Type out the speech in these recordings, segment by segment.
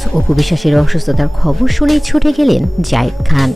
আফসোস অপু বিশ্বাসের অসুস্থতার খবর শুনেই ছুটে গেলেন জায়েদ খান।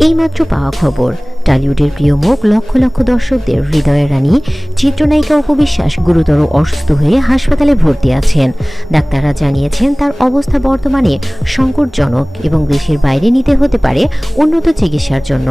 এইমাত্র পাওয়া খবর। টলিউডের প্রিয় মুখ লক্ষ লক্ষ দর্শকদের হৃদয়ের রানী, চিত্রনায়িকা উপবিশ্বাস গুরুতর অসুস্থ হয়ে হাসপাতালে ভর্তি আছেন। ডাক্তাররা জানিয়েছেন তার অবস্থা বর্তমানে সংকটজনক এবং দেশের বাইরে নিতে হতে পারে উন্নত চিকিৎসার জন্য।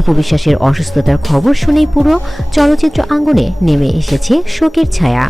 উপবিশ্বাসের অসুস্থতার খবর শুনেই পুরো চলচ্চিত্র আঙ্গনে নেমে এসেছে শোকের ছায়া।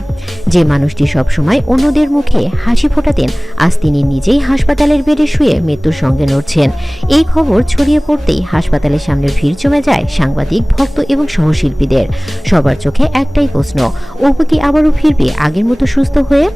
যে মানুষটি সবসময় অন্যদের মুখে হাসি ফোটাতেন, আজ তিনি নিজেই হাসপাতালের বেডে শুয়ে মৃত্যুর সঙ্গে নড়ছেন এই খবর ছড়িয়ে পড়তেই হাসপাতালের সামনে ভিড় জমে যায় সাংবাদিক, ভক্ত এবং সহশিল্পীদের। সবার চোখে একটাই প্রশ্ন, অপু কি আবারও ফিরবে আগের মতো সুস্থ হয়ে?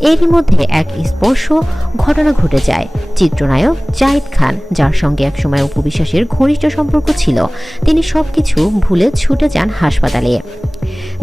এরই মধ্যে এক স্পর্শ ঘটনা ঘটে যায়। চিত্রনায়ক জাহিদ খান, যার সঙ্গে একসময় অপু বিশ্বাসের ঘনিষ্ঠ সম্পর্ক ছিল, তিনি সবকিছু ভুলে ছুটে যান হাসপাতালে।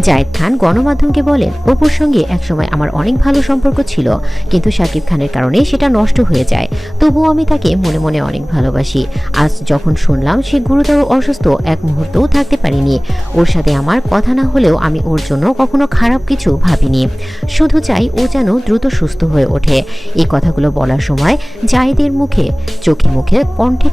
জায়েদ খান গণমাধ্যমকে বলেন, অপুর সঙ্গে একসময় আমার অনেক ভালো সম্পর্ক ছিল, কিন্তু শাকিব খানের কারণে সেটা নষ্ট হয়ে যায়। তবুও আমি তাকে মনে মনে অনেক ভালোবাসি। আজ যখন শুনলাম সে গুরুতর অসুস্থ, এক মুহূর্তও থাকতে পারিনি। ওর সাথে আমার কথা না হলেও আমি ওর জন্য কখনো খারাপ কিছু ভাবিনি। শুধু চাই ও যেন দ্রুত সুস্থ হয়ে ওঠে। এই কথাগুলো বলার সময় জায়েদের মুখে, চোখে মুখে কণ্ঠে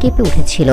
কেঁপে উঠেছিল।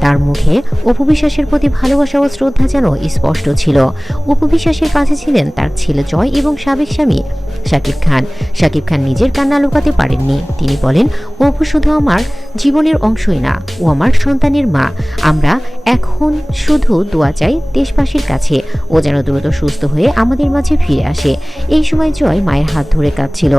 তার মুখে উপবিশ্বাসের প্রতি ভালোবাসা ও শ্রদ্ধা যেন স্পষ্ট ছিল। উপবিশ্বাসের কাছে ছিলেন তার ছেলে জয় এবং সাবেক স্বামী শাকিব খান। শাকিব খান নিজের কান্না লুকাতে পারেননি। তিনি বলেন অপু শুধু আমার জীবনের অংশই না, ও আমার সন্তানের মা। আমরা এখন শুধু দোয়া চাই দেশবাসীর কাছে। ও যেন দ্রুত সুস্থ হয়ে আমাদের মাঝে ফিরে আসে। এই সময় জয় মায়ের হাত ধরে কাঁদছিল।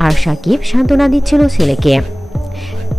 আর সাকিব সান্ত্বনা দিচ্ছিল ছেলেকে।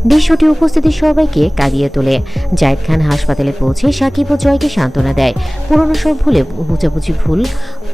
দৃশ্যটি উপস্থিতি সবাইকে কাঁদিয়ে তোলে। জায়েদ খান হাসপাতালে পৌঁছে সাকিব ও জয়কে সান্ত্বনা দেয়। পুরনো সব ভুলে বুঝাবুঝি ভুল।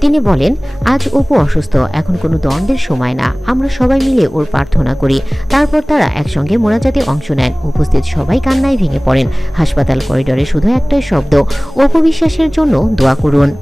তিনি বলেন, আজ অপু অসুস্থ, এখন কোনো দ্বন্দ্বের সময় না। আমরা সবাই মিলে ওর প্রার্থনা করি। তারপর তারা একসঙ্গে মোনাজাতে অংশ নেন। উপস্থিত সবাই কান্নায় ভেঙে পড়েন। হাসপাতাল করিডোরে শুধু একটাই শব্দ অপবিশ্বাসের জন্য দোয়া করুন।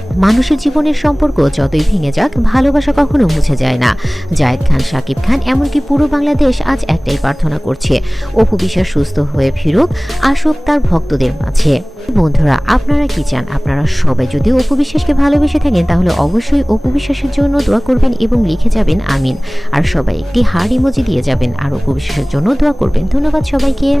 মানুষের জীবনের সম্পর্ক যতই ভেঙে যাক, ভালোবাসা কখনো মুছে যায় না। জায়েদ খান, সাকিব খান, এমনকি পুরো বাংলাদেশ আজ একটাই প্রার্থনা করছে, অপু বিশ্বাস সুস্থ হয়ে ফিরুক, আসুক তার ভক্তদের মাঝে। বন্ধুরা, আপনারা কি চান? আপনারা সবাই যদি অপু বিশ্বাসকে ভালোবেসে থাকেন, তাহলে অবশ্যই অপু বিশ্বাসের জন্য দোয়া করবেন এবং লিখে যাবেন আমিন। আর সবাই একটি হার ইমোজি দিয়ে যাবেন, আর অপু বিশ্বাসের জন্য দোয়া করবেন। ধন্যবাদ সবাইকে।